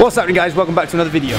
What's happening guys? Welcome back to another video.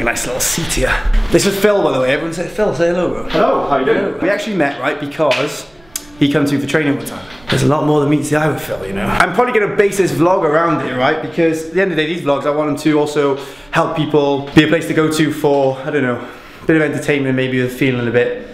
Take a nice little seat here. This is Phil, by the way. Everyone say Phil, say hello, bro. Hello, how you doing? We actually met, right, because he comes to for training all the time. There's a lot more than meets the eye with Phil, you know. I'm probably gonna base this vlog around it, right? Because at the end of the day, these vlogs, I want them to also help people be a place to go to for, I don't know, a bit of entertainment, maybe you're feeling a bit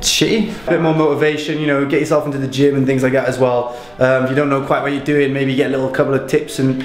shitty, a bit more motivation, you know, get yourself into the gym and things like that as well. Um, if you don't know quite what you're doing, maybe get a little couple of tips and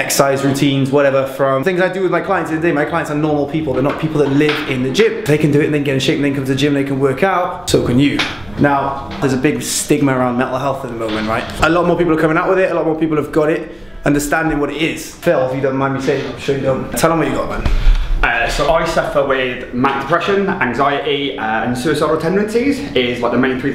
exercise routines, whatever, from things I do with my clients in the day. My clients are normal people, they're not people that live in the gym. They can do it and then get in shape and then come to the gym, they can work out, so can you. Now, there's a big stigma around mental health at the moment, right? A lot more people are coming out with it, a lot more people have got it, understanding what it is. Phil, if you don't mind me saying, I'm sure you don't. Tell them what you got, man. Uh, so I suffer with manic depression, anxiety, uh, and suicidal tendencies. Is like the main three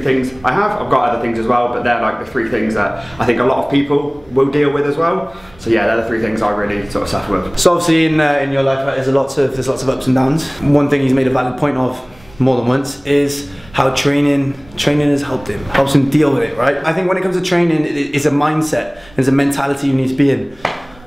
things I have. I've got other things as well, but they're like the three things that I think a lot of people will deal with as well. So yeah, they're the three things I really sort of suffer with. So obviously in uh, in your life, there's a lots of there's lots of ups and downs. One thing he's made a valid point of more than once is how training training has helped him, helps him deal with it. Right. I think when it comes to training, it, it's a mindset, it's a mentality you need to be in.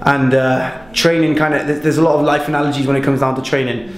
And uh, training kind of, there's a lot of life analogies when it comes down to training.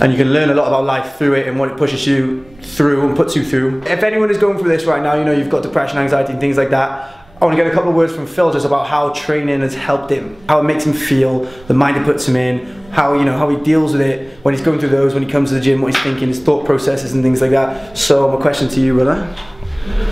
And you can learn a lot about life through it and what it pushes you through and puts you through. If anyone is going through this right now, you know, you've got depression, anxiety, and things like that. I want to get a couple of words from Phil just about how training has helped him, how it makes him feel, the mind it puts him in, how you know how he deals with it when he's going through those, when he comes to the gym, what he's thinking, his thought processes and things like that. So my question to you, brother.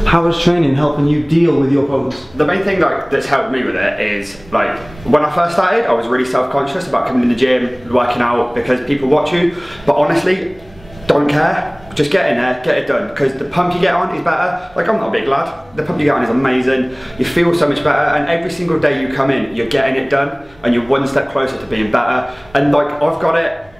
How is training helping you deal with your problems? The main thing like that's helped me with it is like when I first started, I was really self-conscious about coming in the gym, working out because people watch you. But honestly, don't care. Just get in there, get it done. Because the pump you get on is better. Like I'm not a big lad. The pump you get on is amazing. You feel so much better, and every single day you come in, you're getting it done, and you're one step closer to being better. And like I've got it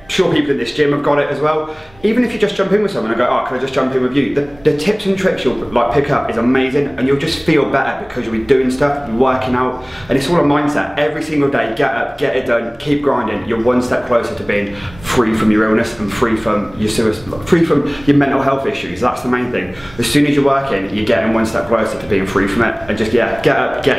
sure people in this gym have got it as well. Even if you just jump in with someone and go, oh, can I just jump in with you? The, the tips and tricks you'll like pick up is amazing and you'll just feel better because you'll be doing stuff, working out, and it's all a mindset. Every single day, get up, get it done, keep grinding. You're one step closer to being free from your illness and free from your suicide, free from your mental health issues. That's the main thing. As soon as you're working, you're getting one step closer to being free from it. And just yeah, get up, get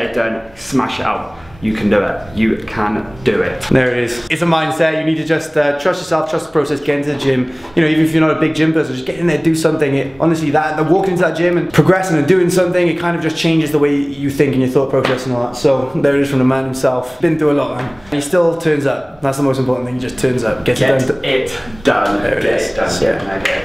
it done, smash it out you can do it. You can do it. There it is. It's a mindset. You need to just uh, trust yourself, trust the process, get into the gym. You know, even if you're not a big gym person, just get in there, do something. It, honestly, that walking into that gym and progressing and doing something, it kind of just changes the way you think and your thought process and all that. So there it is from the man himself. Been through a lot, man. He still turns up. That's the most important thing. He just turns up, gets get it done. it done. There it get is. it done. Yeah. Get it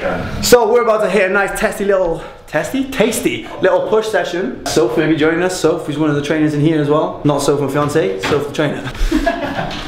done. So we're about to hit a nice testy little testy, tasty little push session. Soph will be joining us. Soph is one of the trainers in here as well. Not Soph, my fiance, Soph the trainer.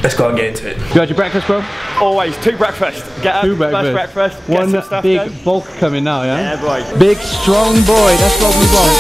Let's go and get into it. You had your breakfast, bro? Always two breakfast. Get up, Two first breakfast. breakfast. Get One some stuff big done. bulk coming now, yeah? Yeah, boy. Big, strong boy, that's what we want.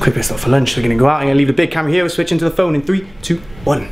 Quick bit stop for lunch. We're gonna go out. I'm gonna leave the big camera here. We'll switch into the phone in three, two, one.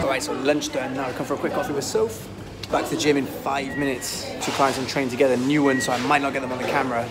All right, so lunch done. Now come for a quick coffee with Soph. Back to the gym in five minutes. Two clients I'm training together, new ones, so I might not get them on the camera.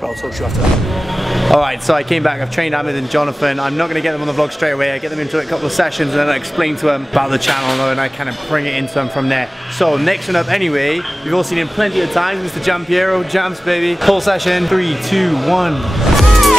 But I'll talk to you after that. Alright, so I came back, I've trained Ahmed and Jonathan. I'm not going to get them on the vlog straight away. I get them into a couple of sessions and then I explain to them about the channel and I kind of bring it into them from there. So next one up anyway, we've all seen him plenty of times, Mr. Jampiero, Jams baby. Full session, three, two, one.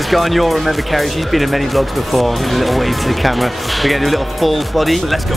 Is gone, you'll remember Kerry, she's been in many vlogs before, with a little wave to the camera. We're gonna do a little full body, let's go.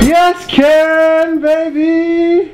Yes, Karen, baby!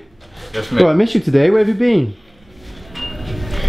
Yes, mate. Oh, I miss you today, where have you been?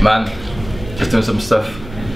Man, just doing some stuff.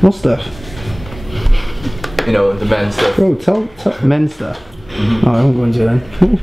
What stuff? You know, the men stuff. Bro, tell, tell men stuff. Oh, I won't go into then.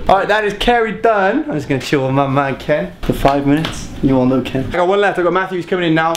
Alright, that is Kerry done. I'm just gonna chill with my man Ken for five minutes. You all know Ken. I got one left. I got Matthew's coming in now.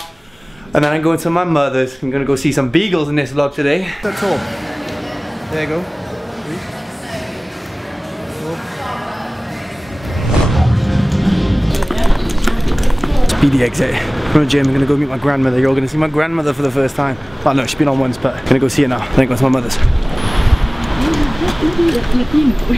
And then I'm going to my mother's. I'm gonna go see some beagles in this vlog today. That's all. There you go. Speedy exit from the gym. I'm gonna go meet my grandmother. You're all gonna see my grandmother for the first time. Well, no, she's been on once, but I'm gonna go see her now. Then go to my mother's.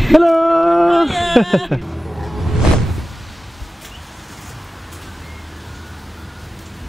Hello.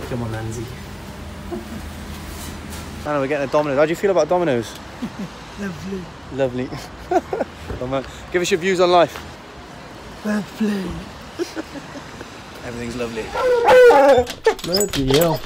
Come on, Nancy. I know we're getting a Domino's. How do you feel about Domino's? Lovely. Lovely. Come on, give us your views on life. Lovely. Everything's lovely. Bloody hell.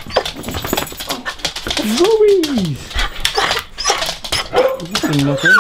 Nothing, nothing.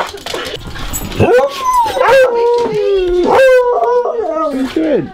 Good.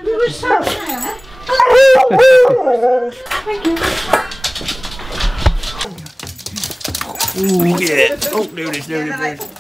Ooh, yeah. Oh, do this, do this, do this.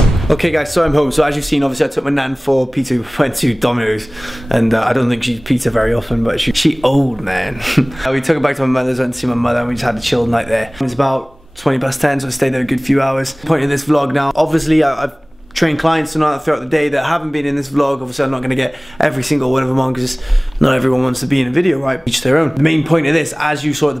Okay guys, so I'm home. So as you've seen, obviously I took my nan for pizza. We went to Domino's, and uh, I don't think she eats pizza very often, but she she old man. Uh, we took her back to my mother's, went to see my mother, and we just had a chill night there. It was about 20 past 10, so I stayed there a good few hours. Point of this vlog now, obviously I, I've trained clients tonight throughout the day that haven't been in this vlog. Obviously I'm not going to get every single one of them on because not everyone wants to be in a video, right? Each their own. The main point of this, as you saw at the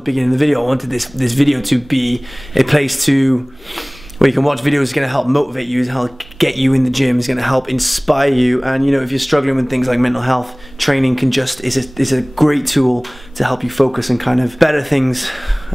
beginning of the video, I wanted this this video to be a place to where you can watch videos is going to help motivate you, is help get you in the gym, is going to help inspire you. And you know, if you're struggling with things like mental health, training can just is a, is a great tool to help you focus and kind of better things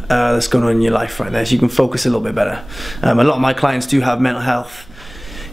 uh, that's going on in your life right there. So you can focus a little bit better. Um, a lot of my clients do have mental health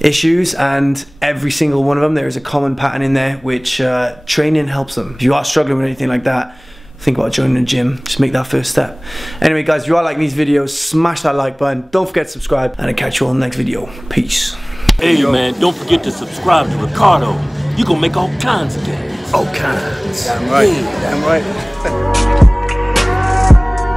issues and every single one of them there is a common pattern in there which uh, training helps them if you are struggling with anything like that think about joining the gym. Just make that first step. Anyway guys if you are liking these videos smash that like button. Don't forget to subscribe and i'll catch you all in the next video. Peace. Hey man, don't forget to subscribe to Riccardo. You gonna make all kinds of games. all kinds. Damn right. Damn right